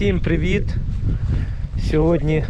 Всім привіт! Сьогодні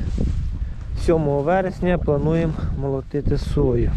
7 вересня плануємо молотити сою.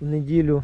В неділю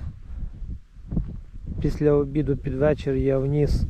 після обіду під вечір я вніс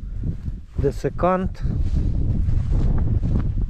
десикант,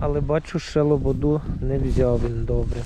але бачу, ще лободу не взяв він добре.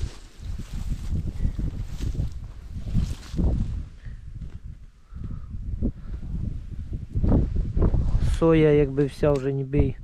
Соя якби вся вже ніби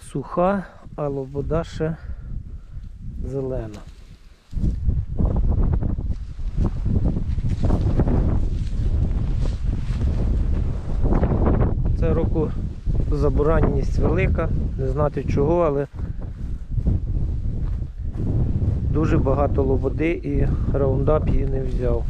суха, а лобода ще зелена. Це року забуранність велика, не знати чого, але дуже багато лободи і раундап її не взяв.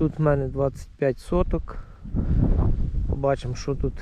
Тут в мене 25 соток. Побачимо, що тут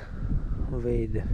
вийде.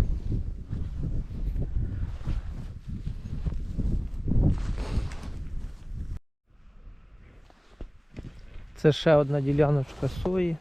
Це ще одна діляночка сої.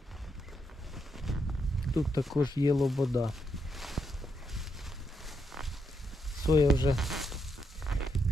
Тут також є лобода. Соя вже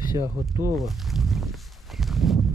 вся готова,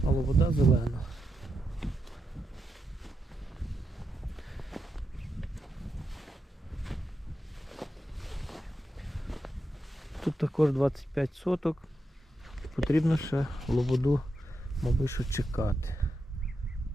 а лобода зелена. Тут також 25 соток. Потрібно ще лободу, мабуть, що чекати.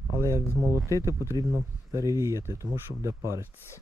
Але як змолотити, потрібно перевіяти, тому що буде паритися.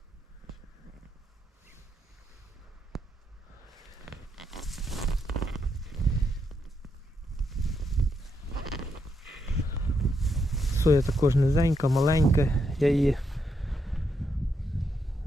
Соя також низенька, маленька, я її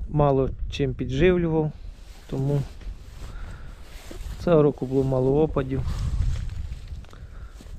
мало чим підживлював, тому цього року було мало опадів,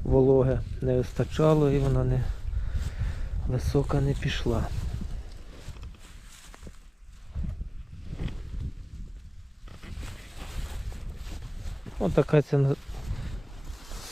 вологи не вистачало і вона не висока не пішла. Ось така ця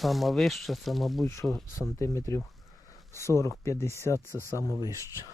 сама вища, це мабуть що сантиметрів 40-50 це сама вища.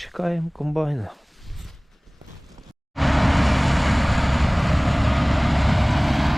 Чекаємо комбайна.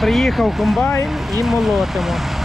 Приїхав комбайн і молотимо.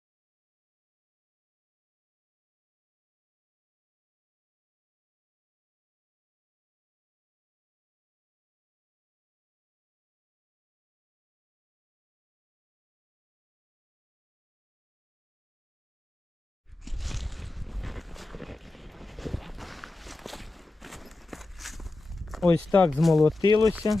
Ось так змолотилося.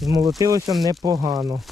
Змолотилося непогано.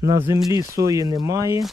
На землі сої немає.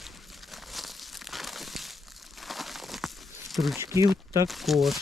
Стручків також.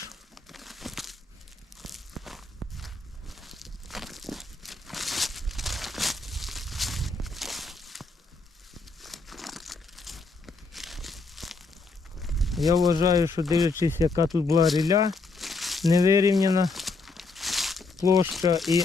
Я вважаю, що дивлячись, яка тут була ріля, невирівняна площа і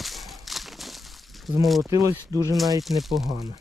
змолотилось дуже навіть непогано.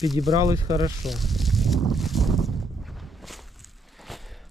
Підібралось хорошо.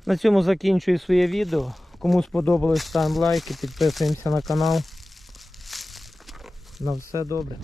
На цьому закінчую своє відео. Кому сподобалось, ставимо лайки, підписуємося на канал. На все добре.